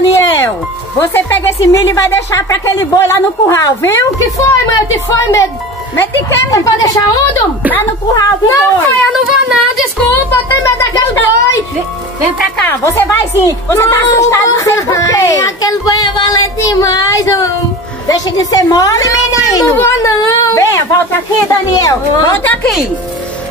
Daniel, você pega esse milho e vai deixar pra aquele boi lá no curral, viu? Que foi, mãe? Que foi, medo? Medo de quê, mãe? pra deixar onde? Lá no curral do Não, boi. mãe, eu não vou não, desculpa, eu tenho medo daquele boi. Vem, vem pra cá, você vai sim. Você tá assustado, não sei por quê. aquele boi é valente demais, não. Deixa de ser mole, Eu menino. não vou não. Venha, volta aqui, Daniel. Volta aqui.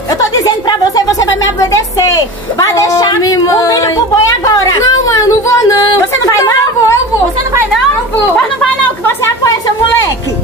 Eu tô dizendo pra você, você vai me obedecer. Vai Oh, deixar o milho pro boi vou. Pois não vai não, que você apoia seu moleque.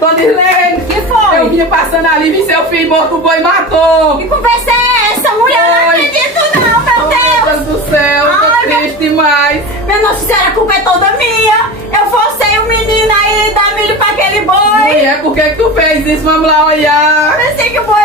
Dona Irlene, Que foi? eu vinha passando ali, vi seu filho morto, o boi matou. Que conversa é essa, mulher? Eu não acredito não, meu Oh, Deus. Deus do céu, tô Ai, meu- triste demais. Minha Nossa Senhora, a culpa é toda minha. Eu forcei o menino aí dar milho pra aquele boi. Mulher, por que que tu fez isso? Vamos lá olhar. Pensei que o boi